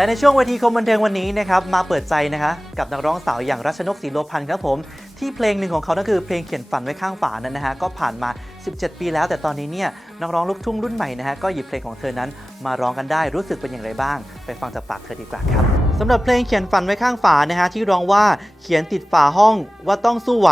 และในช่วงเวทีคมบันเทิงวันนี้นะครับมาเปิดใจนะคะกับนักร้องสาวอย่างรัชนกศรีโลพันธ์ครับผมที่เพลงหนึ่งของเขานั่นคือเพลงเขียนฝันไว้ข้างฝานั้นนะฮะก็ผ่านมา17 ปีแล้ว แต่ตอนนี้เนี่ยนักร้องลูกทุ่งรุ่นใหม่นะฮะก็หยิบเพลงของเธอนั้นมาร้องกันได้รู้สึกเป็นอย่างไรบ้าง ไปฟังจากปากเธอดีกว่าครับสำหรับเพลงเขียนฝันไว้ข้างฝานะฮะที่ร้องว่าเขียนติดฝาห้องว่าต้องสู้ไหว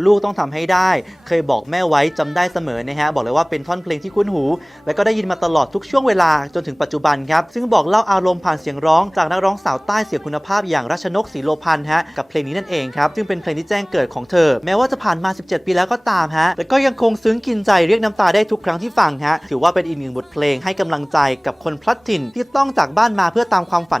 ลูกต้องทำให้ได้ เคยบอกแม่ไว้จำได้เสมอนะฮะบอกเลยว่าเป็นท่อนเพลงที่คุ้นหู และก็ได้ยินมาตลอดทุกช่วงเวลาจนถึงปัจจุบันครับ ซึ่งบอกเล่าอารมณ์ผ่านเสียงร้อง จากนักร้องสาวใต้เสียงคุณภาพอย่างรัชนกศรีโลพันธ์ฮะกับเพลงนี้นั่นเองครับซึ่งเป็นเพลงที่แจ้งเกิดของเธอ แม้ว่าจะผ่านมา 17 ปีแล้วก็ตามฮะแต่ก็ยังคงซึ้งกินใจเรียกน้ำตาได้ทุกครั้งที่ฟังฮะ ถือว่าเป็นอีกหนึ่งบทเพลงให้กำลังใจกับคนพลัดถิ่นที่ต้องจากบ้านมาเพื่อตามความฝัน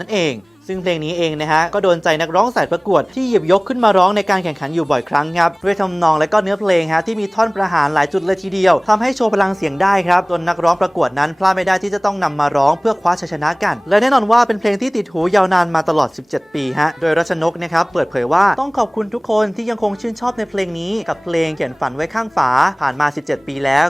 นั่นเอง ซึ่งเพลงนี้เองนะฮะก็โดนใจนักร้องสายประกวดที่หยิบยกขึ้นมาร้องในการแข่งขันอยู่บ่อยครั้งครับด้วยทำนองและก็เนื้อเพลงฮะที่มีท่อนประหารหลายจุดเลยทีเดียวทำให้โชว์พลังเสียงได้ครับจนนักร้องประกวดนั้นพลาดไม่ได้ที่จะต้องนำมาร้องเพื่อคว้าชัยชนะกัน และแน่นอนว่าเป็นเพลงที่ติดหูยาวนานมาตลอด 17 ปีฮะโดยรัชนกนะครับเปิดเผยว่าต้องขอบคุณทุกคนที่ยังคงชื่นชอบในเพลงนี้กับเพลงเขียนฝันไว้ข้างฝาผ่านมา 17 ปีแล้ว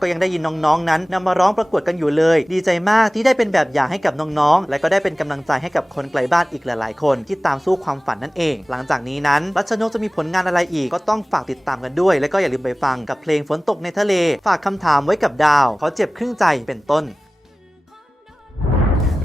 ก็ยังได้ยินน้องๆนั้นนำมาร้องประกวดกันอยู่เลย ดีใจมากที่ได้เป็นแบบอย่างให้กับน้องๆ และก็ได้เป็นกำลังใจให้กับคนไกลบ้านอีกหลายๆ คนที่ตามสู้ความฝันนั่นเอง หลังจากนี้นั้นรัชนกจะมีผลงานอะไรอีกก็ต้องฝากติดตามกันด้วย และก็อย่าลืมไปฟังกับเพลงฝนตกในทะเล ฝากคำถามไว้กับดาวเขาเจ็บครึ่งใจเป็นต้น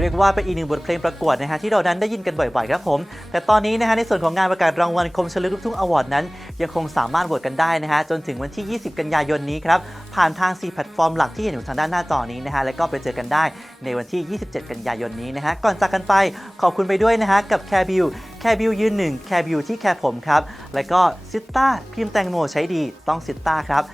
เรียกว่าเป็นอีกหนึ่งบทเพลงประกวดนะฮะที่เรานั้นได้ยินกันบ่อยๆครับผม แต่ตอนนี้นะฮะในส่วนของงานประกาศรางวัลคมชลึกลูกทุ่งอวอร์ดนั้น ยังคงสามารถโหวตกันได้นะฮะจนถึงวันที่ 20 กันยายนนี้ครับผ่านทาง 4 แพลตฟอร์มหลักที่เห็นอยู่ทางด้านหน้าจอนี้นะฮะแล้วก็ไปเจอกันได้ในวันที่ 27 กันยายนนี้นะฮะก่อนจากกันไปขอบคุณไปด้วยนะฮะกับแคบิวแคบิวยืนหนึ่งแคบิวที่แคร์ผมครับแล้วก็ซิต้าครีมแตงโมใช้ดีต้องซิต้าครับ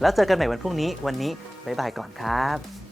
แล้วเจอกันใหม่วันพรุ่งนี้วันนี้บ๊ายบายก่อนครับ